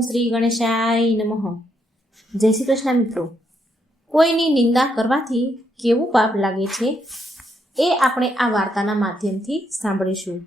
શ્રી ગણેશાય નમઃ. જય શ્રી કૃષ્ણ મિત્રો. કોઈની નિંદા કરવાથી કેવું પાપ લાગે છે એ આપણે આ વાર્તાના માધ્યમથી સાંભળીશું.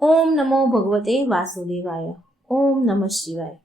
ઓમ નમો ભગવતે વાસુદેવાય. ઓમ નમઃ શિવાય.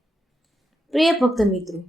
પ્રિય ભક્ત મિત્રો,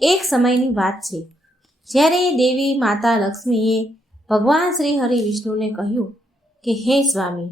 એક સમયની વાત છે. જ્યારે દેવી માતા લક્ષ્મીએ ભગવાન શ્રી હરિ વિષ્ણુને કહ્યું કે, હે સ્વામી,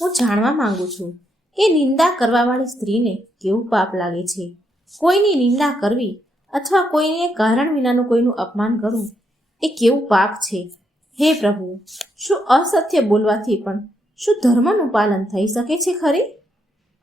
હું જાણવા માંગુ છું કે નિંદા કરવાવાળી સ્ત્રીને કેવું પાપ લાગે છે? કોઈની નિંદા કરવી અથવા કોઈને કારણ વિનાનું કોઈનું અપમાન કરવું એ કેવું પાપ છે? હે પ્રભુ, શું અસત્ય બોલવાથી પણ શું ધર્મનું પાલન થઈ શકે છે ખરી?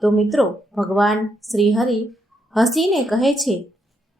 તો મિત્રો, ભગવાન શ્રી હરિ હસીને કહે છે,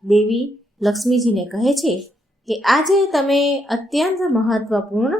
દેવી લક્ષ્મીજીને કહે છે કે આજે તમે અત્યંત મહત્વપૂર્ણ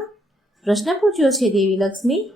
પ્રશ્ન પૂછ્યો છે, દેવી લક્ષ્મી.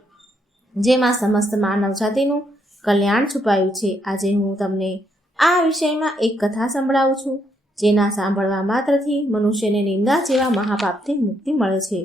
જેમાં સમસ્ત માનવ જાતિનું કલ્યાણ છુપાયું છે. આજે હું તમને આ વિષયમાં એક કથા સંભળાવું છું, જેના સાંભળવા માત્રથી મનુષ્યને નિંદા જેવા મહાપાપથી મુક્તિ મળે છે.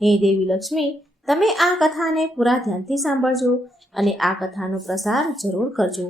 હે દેવી લક્ષ્મી, તમે આ કથાને પૂરા ધ્યાનથી સાંભળજો અને આ કથાનો પ્રસાર જરૂર કરજો.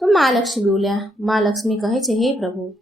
તો મા લક્ષ્મી બોલ્યા, મા લક્ષ્મી કહે છે, હે પ્રભુ,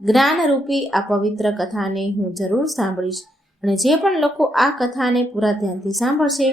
જ્ઞાનરૂપી આ પવિત્ર કથાને હું જરૂર સાંભળીશ અને જે પણ લોકો આ કથાને પૂરા ધ્યાનથી સાંભળશે,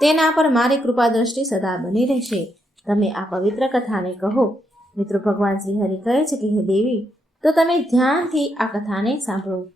તેના પર મારી કૃપા દ્રષ્ટિ સદા બની રહેશે. તમે આ પવિત્ર કથાને કહો. મિત્રો, ભગવાન શ્રી હરિ કહે છે કે, હે દેવી, તો તમે ધ્યાનથી આ કથાને સાંભળો.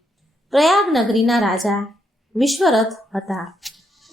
પ્રયાગ નગરીના રાજા વિશ્વરથ હતા.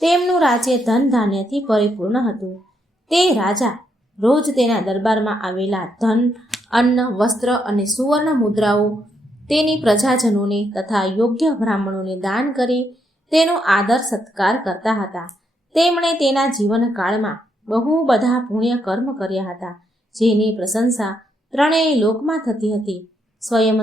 તેમનું રાજ્ય ધન ધાન્યથી પરિપૂર્ણ હતું. તે રાજા રોજ તેના દરબારમાં આવેલા ધન, અન્ન, વસ્ત્ર અને સુવર્ણ મુદ્રાઓ તેની પ્રજાજનોને તથા યોગ્ય બ્રાહ્મણોને દાન કરી તેનો આદર સત્કાર કરતા હતા. તેમણે તેના જીવનકાળમાં બહુ બધા પુણ્ય કર્મ કર્યા હતા, જેની પ્રશંસા ત્રણેય લોકમાં થતી હતી. સ્વયં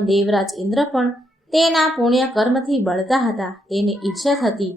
દેવરાજ ઇન્દ્ર પણ તેના પુણ્ય કર્મથી બળતા હતા, તેને ઈચ્છા થતી.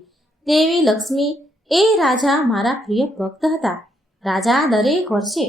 દેવી લક્ષ્મી એ રાજા મારા પ્રિય ભક્ત હતા. રાજા દરેક વર્ષે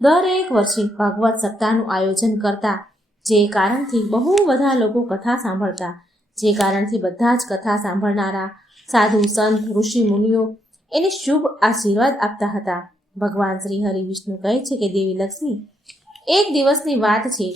દરેક વર્ષે ભાગવત સપ્તાહનું આયોજન કરતા, જે કારણથી બહુ બધા લોકો કથા સાંભળતા, જે કારણથી બધા જ કથા સાંભળનારા, સાધુ, સંત, ઋષિ, મુનિઓ એને શુભ આશીર્વાદ આપતા હતા. ભગવાન શ્રી હરિ વિષ્ણુ કહે છે કે દેવી લક્ષ્મી, એક દિવસની વાત છે.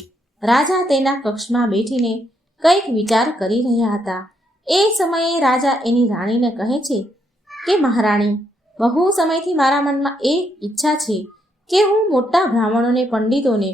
રાજા તેના કક્ષમાં બેઠીને કંઈક વિચાર કરી રહ્યા હતા. એ સમયે રાજા એની રાણીને કહે છે કે, મહારાણી, બહુ સમયથી મારા મનમાં એક ઈચ્છા છે કે હું મોટા બ્રાહ્મણોને, પંડિતોને,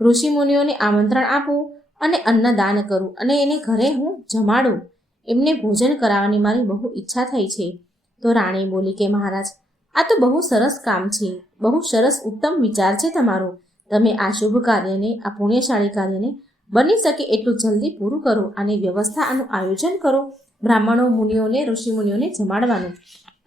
ઋષિમુનિઓને આમંત્રણ આપું અને અન્નદાન કરું અને એને ઘરે હું જમાડું. એમને ભોજન કરાવવાની મારી બહુ ઈચ્છા થઈ છે. તો રાણી બોલી કે, મહારાજ આ તો બહુ સરસ કામ છે. બહુ સરસ ઉત્તમ વિચાર છે તમારો. તમે આ શુભ કાર્યને, આ પુણ્યશાળી કાર્યને બની શકે એટલું જલ્દી પૂરું કરો અને વ્યવસ્થા આનું આયોજન કરો. બ્રાહ્મણો, મુનિઓને, ઋષિમુનિઓને જમાડવાનું.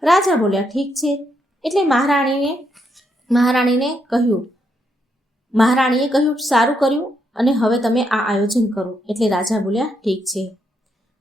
રાજા બોલ્યા, ઠીક છે. એટલે મહારાણીને મહારાણીને કહ્યું, મહારાણીએ કહ્યું, સારું કર્યું અને હવે તમે આ આયોજન કરો. એટલે રાજા બોલ્યા, ઠીક છે.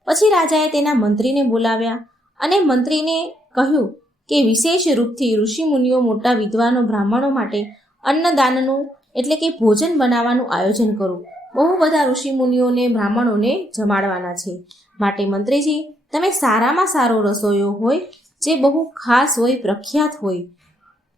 પછી રાજાએ તેના મંત્રીને બોલાવ્યા અને મંત્રીને કહ્યું કે વિશેષ રૂપથી ઋષિમુનિઓ મોટા વિદ્વાનો બ્રાહ્મણો માટે અન્નદાનનું, એટલે કે ભોજન બનાવવાનું આયોજન કરો. બહુ બધા ઋષિમુનિઓને બ્રાહ્મણોને જમાડવાના છે. માટે મંત્રીજી, તમે સારામાં સારો રસોયો હોય, જે બહુ ખાસ હોય, પ્રખ્યાત હોય,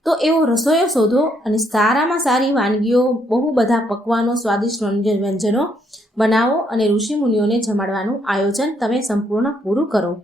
તો એવો રસોયો શોધો અને સારામાં સારી વાનગીઓ, બહુ બધા પકવાનો, સ્વાદિષ્ટ વ્યંજનો બનાવો અને ઋષિમુનિઓને જમાડવાનું આયોજન તમે સંપૂર્ણ પૂરું કરો.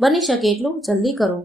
બની શકે એટલું જલ્દી કરો.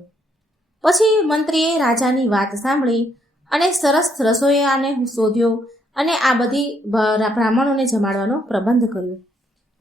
પછી મંત્રીએ રાજાની વાત સાંભળી અને સરસ રસોઈયાને શોધ્યો અને આ બધી બ્રાહ્મણોને જમાડવાનો પ્રબંધ કર્યો.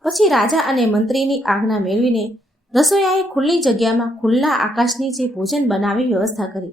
પછી રાજા અને મંત્રીની આજ્ઞા મેળવીને રસોઈયાએ ખુલ્લી જગ્યામાં ખુલ્લા આકાશની જે ભોજન બનાવી વ્યવસ્થા કરી.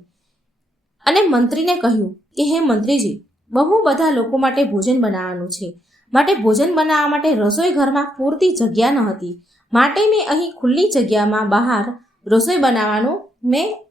અને મંત્રીને કહ્યું કે, હે મંત્રીજી, બહુ બધા લોકો માટે ભોજન બનાવવાનું છે. માટે ભોજન બનાવવા માટે રસોઈ ઘરમાં પૂરતી જગ્યા ન હતી. માટે મેં અહીં ખુલ્લી જગ્યામાં બહાર રસોઈ બનાવવાનું મેં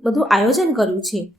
બધું આયોજન કર્યું છે.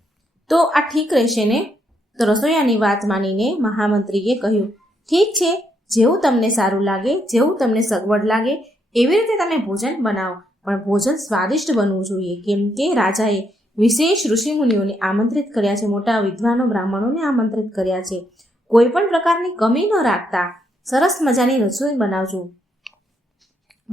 તો આ ઠીક રહેશે ને? તો રસોઈયાની વાત માનીને મહામંત્રીએ કહ્યું, ઠીક છે, જેવું તમને સારું લાગે, જેવું તમને સગવડ લાગે, એવી રીતે તમે ભોજન બનાવો. પણ ભોજન સ્વાદિષ્ટ બનવું જોઈએ. કેમ કે રાજાએ વિશેષ ઋષિમુનિઓને આમંત્રિત કર્યા છે, મોટા વિદ્વાનો, બ્રાહ્મણોને આમંત્રિત કર્યા છે. કોઈ પણ પ્રકારની કમી ન રાખતા. સરસ મજાની રસોઈ બનાવજો.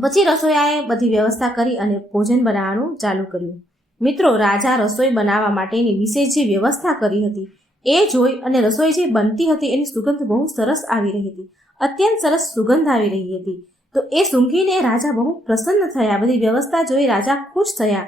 પછી રસોઈયાએ બધી વ્યવસ્થા કરી અને ભોજન બનાવવાનું ચાલુ કર્યું. મિત્રો, રાજા રસોઈ બનાવવા માટેની વિશેષ જે વ્યવસ્થા કરી હતી, એ જોઈ અને રસોઈ જે બનતી હતી એની સુગંધ બહુ સરસ આવી રહી હતી. અત્યંત સરસ સુગંધ આવી રહી હતી. તો એ સૂંઘીને રાજા બહુ પ્રસન્ન થયા. બધી વ્યવસ્થા જોઈ રાજા ખુશ થયા.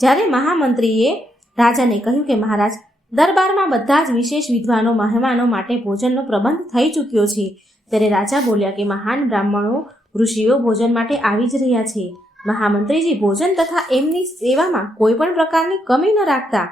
જ્યારે મહામંત્રીએ રાજાને કહ્યું કે, મહારાજ, દરબારમાં બધા જ વિશેષ વિદ્વાનો, મહેમાનો માટે ભોજનનો પ્રબંધ થઈ ચૂક્યો છે. ત્યારે રાજા બોલ્યા કે, મહાન બ્રાહ્મણો ઋષિઓ ભોજન માટે આવી જ રહ્યા છે. મહામંત્રીજી ભોજન તથા એમની સેવામાં કોઈ પણ પ્રકારની કમી ન રાખતા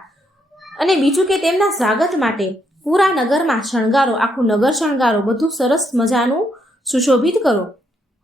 અને બીજું કે તેમના સ્વાગત માટે પૂરા નગરમાં શણગારો, આખું નગર શણગારો, બધું સરસ મજાનું સુશોભિત કરો.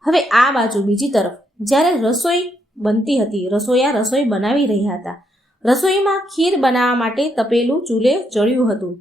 હવે આ બાજુ બીજી તરફ, જ્યારે રસોઈ બનતી હતી રસોઈયા રસોઈ બનાવી રહ્યા હતા. રસોઈમાં ખીર બનાવવા માટે તપેલું ચૂલે ચડ્યું હતું.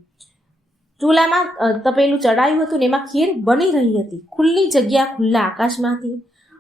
ચૂલામાં તપેલું ચડાયું હતું ને એમાં ખીર બની રહી હતી. ખુલ્લી જગ્યા, ખુલ્લા આકાશમાંથી.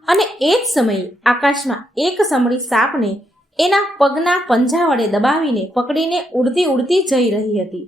અને એ જ સમયે આકાશમાં એક સમળી સાપને એના પગના પંજા વડે દબાવીને પકડીને ઉડતી ઉડતી જઈ રહી હતી.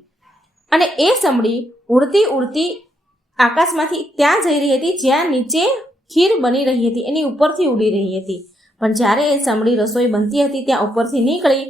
અને એ સમળી ઉડતી ઉડતી આકાશમાંથી ત્યાં જઈ રહી હતી, જ્યાં નીચે ખીર બની રહી હતી, એની ઉપરથી ઉડી રહી હતી. પણ જ્યારે એ સમડી રસોઈ બનતી હતી, ત્યાં ઉપરથી નીકળી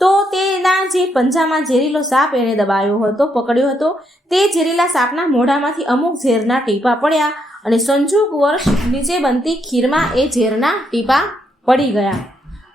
તો તેના જે પંજામાં ઝેરીલો સાપ એને દબાયો હતો, પકડ્યો હતો, તે ઝેરીલા સાપના મોઢામાંથી અમુક ઝેરના ટીપા પડ્યા અને સંજોગ વર્ષ નીચે બનતી ખીરમાં એ ઝેરના ટીપા પડી ગયા.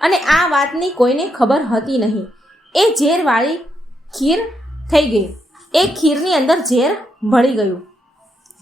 અને આ વાતની કોઈને ખબર હતી નહીં. એ ઝેરવાળી ખીર થઈ ગઈ. એ ખીરની અંદર ઝેર ભળી ગયું.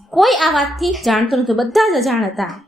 કોઈ આ વાતથી જાણતું નહોતું. બધા જ અજાણ હતા.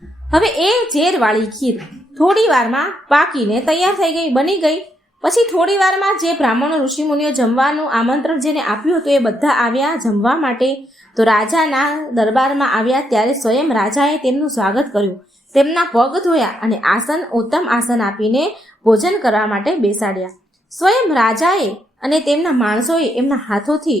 હવે એ ઝેરવાળી ખીર થોડી વારમાં પાકીને તૈયાર થઈ ગઈ, બની ગઈ. પછી થોડી વારમાં જે બ્રાહ્મણો ઋષિમુનિઓ જમવાનું આમંત્રણ જેને આપ્યું હતું એ બધા આવ્યા જમવા માટે. તો રાજાના દરબારમાં આવ્યા ત્યારે સ્વયં રાજાએ તેમનું સ્વાગત કર્યું. તેમના પગ ધોયા અને આસન ઉત્તમ આસન આપીને ભોજન કરવા માટે બેસાડ્યા. સ્વયં રાજાએ અને તેમના માણસોએ એમના હાથોથી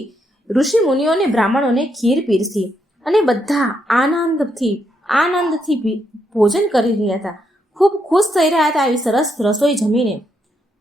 ઋષિ મુનિઓને બ્રાહ્મણોને ખીર પીરસી અને બધા આનંદથી આનંદથી ભોજન કરી રહ્યા હતા. ખૂબ ખુશ થઈ રહ્યા હતા આવી સરસ રસોઈ જમીને.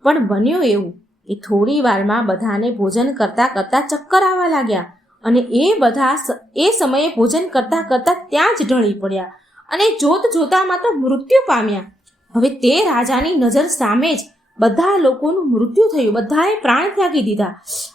પણ બન્યું એવું. કે થોડી વારમાં બધાને ભોજન કરતાં કરતાં ચક્કર આવવા લાગ્યા અને એ બધા એ સમયે ભોજન કરતાં કરતાં ત્યાં જ ઢળી પડ્યા અને જોત જોતામાં તો મૃત્યુ પામ્યા. હવે તે રાજાની નજર સામે જ બધા લોકોનું મૃત્યુ થયું. બધાએ પ્રાણ ત્યાગી દીધા.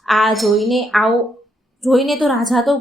આ જોઈને આવો, જોઈને તો રાજા તો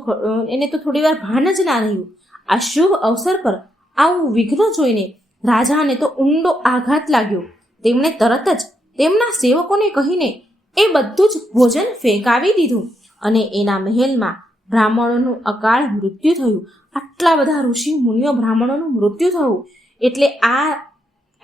એને તો થોડી વાર ભાન જ ના રહ્યું. આ શુભ અવસર પર આવું વિઘ્ન જોઈને રાજાને તો ઊંડો આઘાત લાગ્યો. તેમણે તરત જ તેમના સેવકોને કહીને એ બધું જ ભોજન ફેંકાવી દીધું અને એના મહેલમાં બ્રાહ્મણોનું અકાળ મૃત્યુ થયું. આટલા બધા ઋષિ મુનિઓ બ્રાહ્મણોનું મૃત્યુ થયું. એટલે આ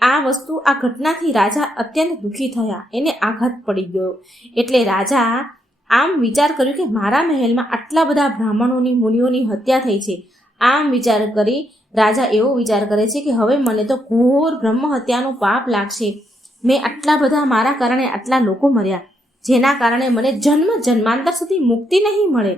આ વસ્તુ આ ઘટનાથી રાજા અત્યંત દુઃખી થયા. એને આઘાત પડી ગયો. એટલે રાજા આમ વિચાર કર્યો કે મારા મહેલમાં આટલા બધા બ્રાહ્મણોની મુનિઓની હત્યા થઈ છે. આમ વિચાર કરી રાજા એવો વિચાર કરે છે કે હવે મને તો ઘોર બ્રહ્મ હત્યાનું પાપ લાગશે. મેં આટલા બધા મારા કારણે આટલા લોકો મર્યા, જેના કારણે મને જન્મ જન્માંતર સુધી મુક્તિ નહીં મળે.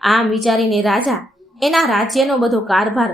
આમ વિચારીને રાજા એના રાજ્યનો બધો કારભાર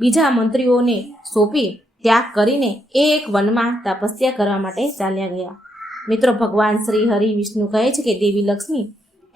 બીજા મંત્રીઓને સોંપી ત્યાગ કરીને એ એક વનમાં તપસ્યા કરવા માટે ચાલ્યા ગયા. મિત્રો, ભગવાન શ્રી હરિ વિષ્ણુ કહે છે કે દેવી લક્ષ્મી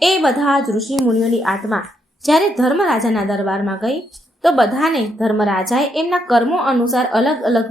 એ બધા જ ઋષિ મુનિઓની આત્મા જ્યારે ધર્મરાજાના દરબારમાં ગઈ, તો બધાને ધર્મરાજાએ એમના કર્મો અનુસાર અલગ અલગ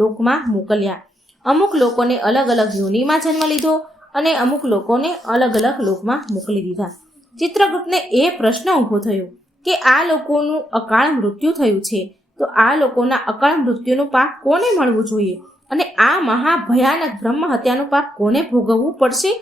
લોકમાં મોકલ્યા. અમુક લોકોને અલગ અલગ યોનિમાં જન્મ લીધો અને અમુક લોકોને અલગ અલગ લોકમાં મોકલી દીધા. ચિત્રગુપ્તને એ પ્રશ્ન ઊભો થયો કે આ લોકોનું અકાળ મૃત્યુ થયું છે, તો આ લોકોના અકાળ મૃત્યુનું પાપ કોને મળવું જોઈએ? અને આ મહાભયાનક બ્રહ્મ હત્યાનું પાપ કોને ભોગવવું પડશે?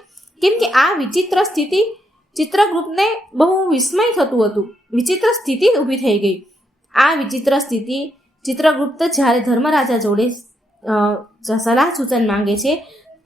કેમ કે આ વિચિત્ર સ્થિતિ ચિત્રગુપ્તને બહુ વિસ્મય થતું હતું. વિચિત્ર સ્થિતિ ઊભી થઈ ગઈ. આ વિચિત્ર સ્થિતિ ચિત્રગુપ્ત જ્યારે ધર્મરાજા જોડે સલાહ સૂચન માંગે છે.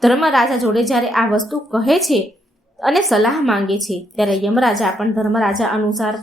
ધર્મરાજા જોડે જ્યારે આ વસ્તુ કહે છે અને સલાહ માંગે છે, ત્યારે યમરાજા પણ ધર્મરાજા અનુસાર,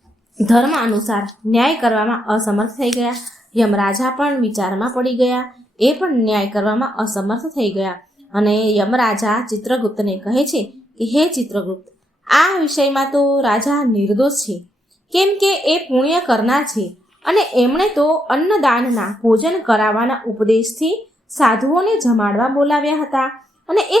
ધર્મ અનુસાર ન્યાય કરવામાં અસમર્થ થઈ ગયા. યમરાજા પણ વિચારમાં પડી ગયા. એ પણ ન્યાય કરવામાં અસમર્થ થઈ ગયા. અને યમરાજા ચિત્રગુપ્તને કહે છે કે, હે ચિત્રગુપ્ત, આ વિષયમાં તો રાજા નિર્દોષ છે. કેમ કે એ પુણ્ય કરનાર છે. અને એમણે તો અન્નદાનના ભોજન કરાવવાના ઉપદેશથી સાધુઓને જમાડવા બોલાવ્યા હતા અને એ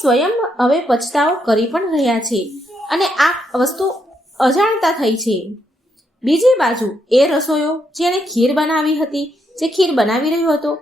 સ્વયં હવે પછતાવો કરી પણ રહ્યા છે અને આ વસ્તુ અજાણતા થઈ છે. બીજી બાજુ એ રસોયો જેણે ખીર બનાવી હતી, જે ખીર બનાવી રહ્યો હતો,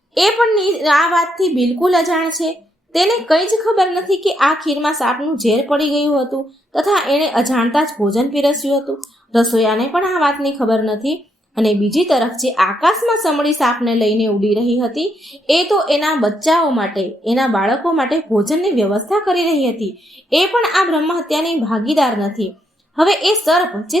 એ પણ આ વાતથી બિલકુલ અજાણ છે. તેને કંઈ જ ખબર નથી કે આ ખીરમાં સાપનું ઝેર પડી ગયું હતું તથા એણે અજાણતા જ ભોજન પીરસ્યું હતું. રસોયાને પણ આ વાતની ખબર નથી. અને બીજી તરફ જે આકાશમાં સમળી સાપને લઈને ઉડી રહી હતી, એ તો એના બચ્ચાઓ માટે, એના બાળકો માટે ભોજનની વ્યવસ્થા કરી રહી હતી. એ પણ આ બ્રહ્મ હત્યાની ભાગીદાર નથી. હવે એ સર્પ જે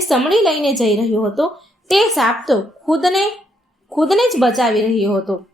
સમળી લઈને જઈ રહ્યો હતો, તે સાપ તો ખુદને ખુદને જ બચાવી રહ્યો હતો.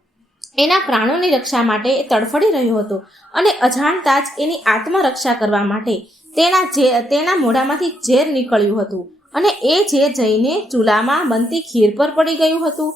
એના પ્રાણોની રક્ષા માટે એ તડફડી રહ્યો હતો અને અજાણતા જ એની આત્મરક્ષા કરવા માટે તેના જે, તેના મોઢામાંથી ઝેર નીકળ્યું હતું. અને એ જે જઈને ચૂલામાં બનતી ખીર પર પડી ગયું હતું.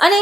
અને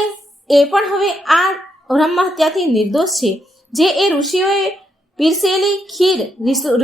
એ પણ હવે આ બ્રહ્મ હત્યાથી નિર્દોષ છે. જે એ ઋષિઓએ પીરસેલી ખીર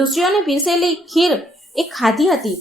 ઋષિઓને પીરસેલી ખીર એ ખાધી હતી.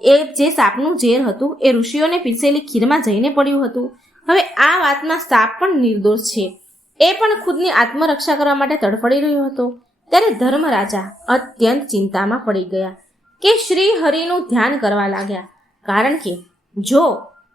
એ જે સાપનું ઝેર હતું, એ ઋષિઓને પીરસેલી ખીરમાં જઈને પડ્યું હતું. હવે આ વાતમાં સાપ પણ નિર્દોષ છે. એ પણ ખુદની આત્મરક્ષા કરવા માટે તડફડી રહ્યો હતો. ત્યારે ધર્મરાજા અત્યંત ચિંતામાં પડી ગયા. કે શ્રી હરિનું ધ્યાન કરવા લાગ્યા. કારણ કે જો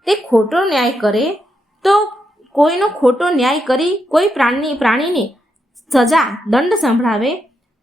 તે ખોટો ન્યાય કરે, તો કોઈનો ખોટો ન્યાય કરી કોઈ પ્રાણી, પ્રાણીને સજા, દંડ સંભળાવે,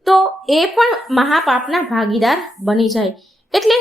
તો એ પણ મહાપાપના ભાગીદાર બની જાય. એટલે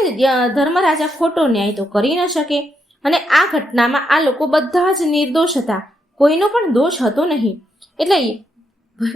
ધર્મરાજા ખોટો ન્યાય તો કરી ન શકે. અને આ ઘટનામાં આ લોકો બધા જ નિર્દોષ હતા. કોઈનો પણ દોષ હતો નહીં. એટલે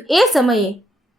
એ સમયે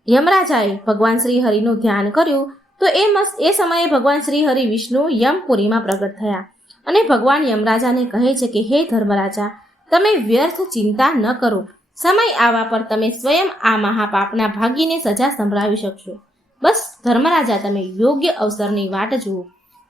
યમરાજાએ ભગવાન શ્રી હરિનું ધ્યાન કર્યું. તો એ એ સમયે ભગવાન શ્રી હરિ વિષ્ણુ યમપુરીમાં પ્રગટ થયા. અને ભગવાન યમરાજાને કહે છે કે, હે ધર્મરાજા, તમે વ્યર્થ ચિંતા ન કરો. સમય આવવા પર તમે સ્વયં આ મહાપાપના ભાગીને સજા સંભળાવી શકશો. બસ, ધર્મરાજા, તમે યોગ્ય અવસરની વાટ જુઓ.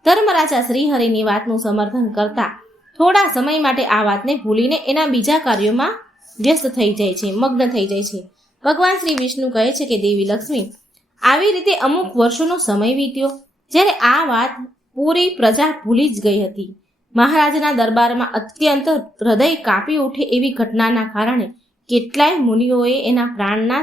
ધર્મરાજા શ્રીહરિની વાતનું સમર્થન કરતા થોડા સમય માટે આ વાતને ભૂલીને એના બીજા કાર્યોમાં વ્યસ્ત થઈ જાય છે, મગ્ન થઈ જાય છે. ભગવાન શ્રી વિષ્ણુ કહે છે કે, દેવી લક્ષ્મી આવી રીતે અમુક વર્ષોનો સમય વીત્યો જ્યારે આ વાત પૂરી પ્રજા ભૂલી જ ગઈ હતી. મહારાજના દરબારમાં અત્યંત હૃદય કાપી ઉઠે એવી ઘટનાના કારણે કેટલાય મુનિઓએ એના પ્રાણના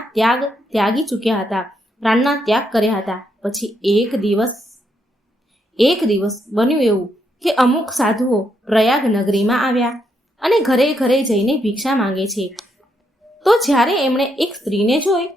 ત્યાગ ત્યાગી ચૂક્યા હતા. પ્રાણના ત્યાગ કર્યા હતા. પછી એક દિવસ એક દિવસ બન્યું એવું કે અમુક સાધુઓ પ્રયાગ નગરીમાં આવ્યા અને ઘરે ઘરે જઈને ભિક્ષા માંગે છે. તો જ્યારે એમણે એક સ્ત્રીને જોઈ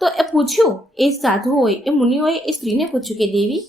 તો એ પૂછ્યું, એ સાધુઓએ એ મુનિઓએ એ સ્ત્રીને પૂછ્યું કે, દેવી,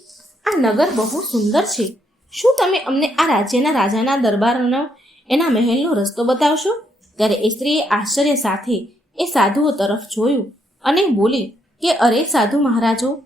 આ નગર બહુ સુંદર છે. શું તમે અમને આ રાજ્યના રાજાના દરબારનો એના મહેલનો રસ્તો બતાવશો? ત્યારે એ સ્ત્રીએ આશ્ચર્ય સાથે એ સાધુઓ તરફ જોયું અને બોલી કે, અરે સાધુ મહારાજો,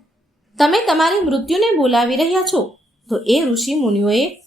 તમે તમારી મૃત્યુને બોલાવી રહ્યા છો? તો એ ઋષિ મુનિઓએ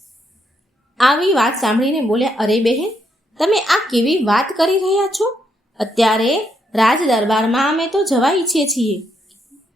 આવી વાત સાંભળીને બોલ્યા, અરે બહેન, તમે આ કેવી વાત કરી રહ્યા છો? અત્યારે રાજ દરબારમાં અમે તો જવા ઈચ્છીએ છીએ.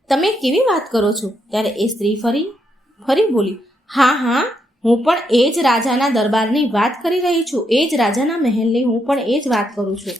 તમે કેવી વાત કરો છો? ત્યારે એ સ્ત્રી ફરી ફરી બોલી, હા હા, હું પણ એ જ રાજાના દરબારની વાત કરી રહી છું. એ જ રાજાના મહેલની હું પણ એ જ વાત કરું છું.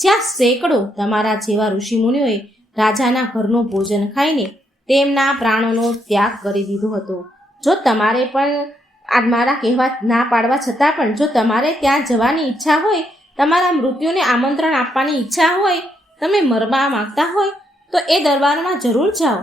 જ્યાં સેંકડો તમારા જેવા ઋષિમુનિઓએ રાજાના ઘરનું ભોજન ખાઈને તેમના પ્રાણોનો ત્યાગ કરી દીધો હતો. જો તમારે પણ આ મારા કહેવા ના પાડવા છતાં પણ જો તમારે ત્યાં જવાની ઈચ્છા હોય, તમારા મૃત્યુને આમંત્રણ આપવાની ઈચ્છા હોય તમે મરવા માંગતા હોય તો એ દરબારમાં જરૂર જાઓ.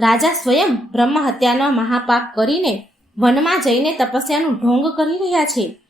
રાજા સ્વયં બ્રહ્મ હત્યાનો મહાપાપ કરીને વનમાં જઈને તપસ્યાનું ઢોંગ કરી રહ્યા છે.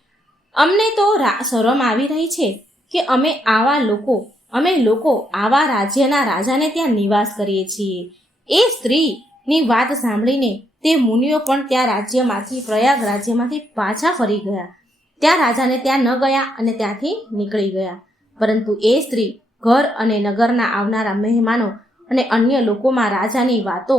અમને તો શરમ આવી રહી છે કે અમે આવા લોકો, અમે લોકો આવા રાજ્યના રાજાને ત્યાં નિવાસ કરીએ છીએ. એ સ્ત્રીની વાત સાંભળીને તે મુનિઓ પણ ત્યાં રાજ્યમાંથી, પ્રયાગ રાજ્યમાંથી પાછા ફરી ગયા. ત્યાં રાજાને ત્યાં ન ગયા અને ત્યાંથી નીકળી ગયા. પરંતુ એ સ્ત્રી ઘર અને નગરના આવનારા મહેમાનો અને અન્ય લોકોમાં રાજાની વાતો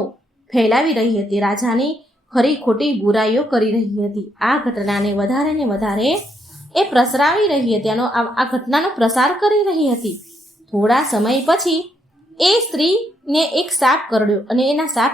ફેલાવી રહી હતી. રાજાની ખરી ખોટી બુરાઈઓ કરી રહી હતી. આ ઘટનાને વધારે ને વધારે એ પ્રસરાવી રહી હતી આનો આ ઘટનાનો પ્રસાર કરી રહી હતી. થોડા સમય પછી એ સ્ત્રીને એક સાપ કરડ્યો અને એના સાપ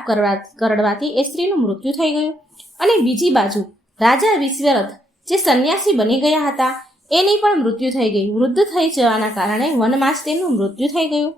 કરડવાથી એ સ્ત્રીનું મૃત્યુ થઈ ગયું. અને બીજી બાજુ રાજા વિશ્વરથ જે સંન્યાસી બની ગયા હતા એની પણ મૃત્યુ થઈ ગયું વૃદ્ધ થઈ જવાના કારણે વનમાં જ તેમનું મૃત્યુ થઈ ગયું.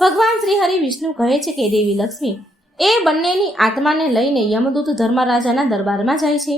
ભગવાન શ્રી હરિ વિષ્ણુ કહે છે કે, દેવી લક્ષ્મી, એ બંનેની આત્માને લઈને યમદૂત ધર્મરાજાના દરબારમાં જાય છે.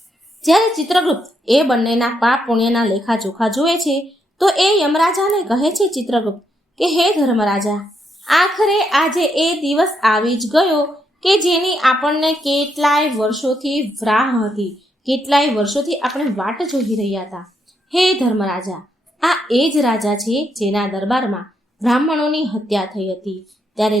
જ્યારે ચિત્રગુપ્ત એ બંનેના પાપ પુણ્યના લેખા જોખા જુએ છે, તો એ યમરાજાને કહે છે, ચિત્રગુપ્ત, કે હે ધર્મરાજા, આખરે આજે એ દિવસ આવી જ ગયો કે જેની આપણને કેટલાય વર્ષોથી વ્રાહ હતી. કેટલાય વર્ષોથી આપણે વાટ જોઈ રહ્યા હતા. હે ધર્મરાજા, આ એ જ રાજા છે જેના દરબારમાં બ્રાહ્મણોની હત્યા થઈ હતી. ત્યારે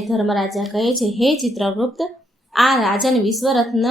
ધર્મરાજા કહે છે, હે ચિત્રગુપ્ત, આ રાજન વિશ્વરત્ન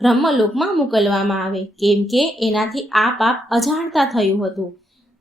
બ્રહ્મલોકમાં મોકલવામાં આવે, કેમ કે એનાથી આ પાપ અજાણતા થયું હતું.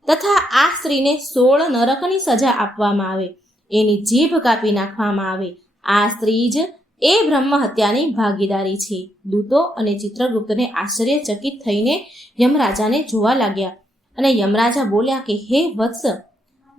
તથા આ સ્ત્રીને સોળ નરકની સજા આપવામાં આવે, એની જીભ કાપી નાખવામાં આવે. આ સ્ત્રી જ એ બ્રહ્મ હત્યાની ભાગીદારી છે. દૂતો અને ચિત્રગુપ્તને આશ્ચર્યચકિત થઈને યમરાજાને જોવા લાગ્યા. અને યમરાજા બોલ્યા કે, હે વત્સ,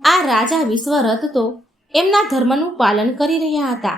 આ રાજા વિશ્વરથ તો એમના ધર્મનું પાલન કરી રહ્યા હતા.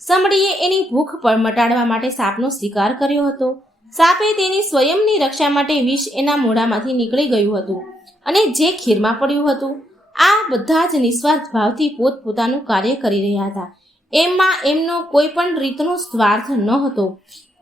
સમડીએ એની ભૂખ પર મટાડવા માટે સાપનો શિકાર કર્યો હતો. સાપે તેની સ્વયંની રક્ષા માટે વિષ એના મોઢામાંથી નીકળી ગયું હતું અને જે ખીરમાં પડ્યું હતું, આ બધા જ નિસ્વાર્થ ભાવથી પોતપોતાનું કાર્ય કરી રહ્યા હતા. એમાં એમનો કોઈ પણ રીતનો સ્વાર્થ ન હતો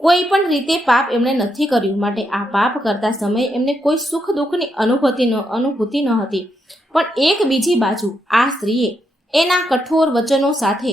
કોઈ પણ રીતે પાપ એમણે નથી કર્યું. માટે આ પાપ કરતા સમયે એમને કોઈ સુખ દુઃખની અનુભૂતિ ન અનુભૂતિ ન હતી. પણ એક બીજી બાજુ આ સ્ત્રીએ એના કઠોર વચનો સાથે,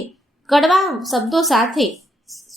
કડવા શબ્દો સાથે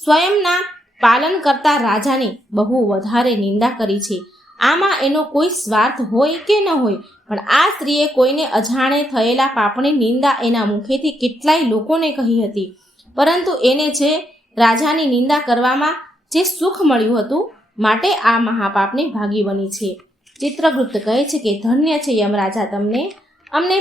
સ્વયંના પાલન કરતા રાજાની બહુ વધારે નિંદા કરી છે. આમાં એનો કોઈ સ્વાર્થ હોય કે ન હોય, પણ આ સ્ત્રીએ કોઈને અજાણે થયેલા પાપની નિંદા એના મુખેથી કેટલાય લોકોને કહી હતી. પરંતુ એને જે રાજાની નિંદા કરવામાં જે સુખ મળ્યું હતું, માટે આ મહાપાપની ભાગી બની છે. ચિત્રગુપ્ત કહે છે કે, ધન્ય છે યમરાજા તમને, અમને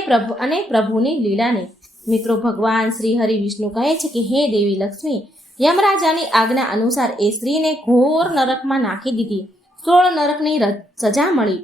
પ્રભુ અને પ્રભુની લીલાને. મિત્રો, ભગવાન શ્રી હરિ વિષ્ણુ કહે છે કે, હે દેવી લક્ષ્મી, યમરાજાની આજ્ઞા અનુસાર એ સ્ત્રીને ઘોર નરકમાં નાખી દીધી. સોળ નરકની સજા મળી.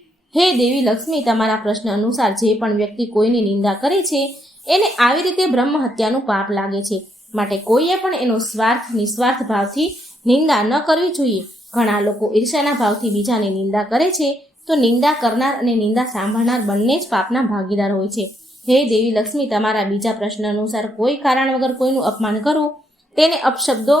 હે દેવી લક્ષ્મી, તમારા પ્રશ્ન અનુસાર જે પણ વ્યક્તિ કોઈની નિંદા કરે છે, એને આવી રીતે બ્રહ્મ હત્યાનું પાપ લાગે છે. માટે કોઈએ પણ એનો સ્વાર્થ, નિસ્વાર્થ ભાવથી નિંદા ન કરવી જોઈએ. ઘણા લોકો ઈર્ષ્યાના ભાવથી બીજાની નિંદા કરે છે. તો નિંદા કરનાર અને નિંદા સાંભળનાર બંને જ પાપના ભાગીદાર હોય છે. હે દેવી લક્ષ્મી, તમારા બીજા પ્રશ્ન અનુસાર કોઈ કારણ વગર કોઈનું અપમાન કરવું તેને અપશબ્દો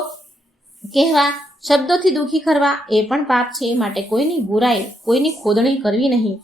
કહેવા, શબ્દોથી દુઃખી કરવા એ પણ પાપ છે. માટે કોઈની બુરાઈ, કોઈની ખોદણી કરવી નહીં.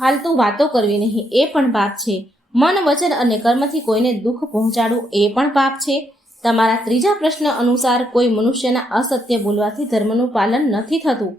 ફાલતુ વાતો કરવી નહીં. એ પણ પાપ છે. મન વચન અને કર્મથી કોઈને દુઃખ પહોંચાડવું એ પણ પાપ છે. તમારા ત્રીજા પ્રશ્ન અનુસાર કોઈ મનુષ્યના અસત્ય બોલવાથી ધર્મનું પાલન નથી થતું.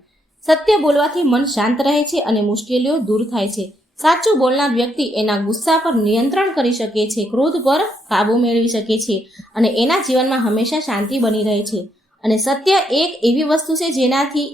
સત્ય બોલવાથી મન શાંત રહે છે અને મુશ્કેલીઓ દૂર થાય છે. સાચું બોલનાર વ્યક્તિ એના ગુસ્સા પર નિયંત્રણ કરી શકે છે, ક્રોધ પર કાબુ મેળવી શકે છે અને એના જીવનમાં હંમેશા શાંતિ બની રહે છે. અને સત્ય એક એવી વસ્તુ છે જેનાથી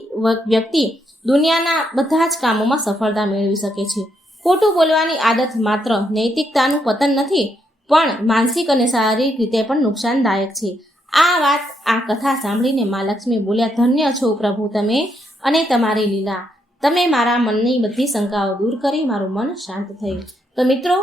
વ્યક્તિ દુનિયાના બધા જ કામોમાં સફળતા મેળવી શકે છે. ખોટું બોલવાની આદત માત્ર નૈતિકતાનું પતન નથી પણ માનસિક અને શારીરિક રીતે પણ નુકસાનદાયક છે. આ વાત આ કથા સાંભળીને મા લક્ષ્મી બોલ્યા, ધન્ય છો પ્રભુ તમે અને તમારી લીલા. તમે મારા મનની બધી શંકાઓ દૂર કરી મારું મન શાંત થયું. તો મિત્રો,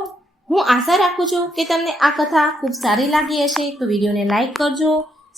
હું આશા રાખું છું કે તમને આ કથા ખૂબ સારી લાગી હશે. તો વિડીયોને લાઇક કરજો,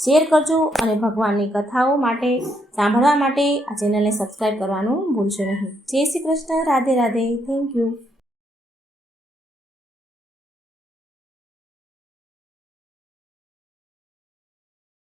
શેર કરજો અને ભગવાનની કથાઓ માટે, સાંભળવા માટે આ ચેનલને સબસ્ક્રાઈબ કરવાનું ભૂલશો નહીં. જય શ્રી કૃષ્ણ. રાધે રાધે. Thank you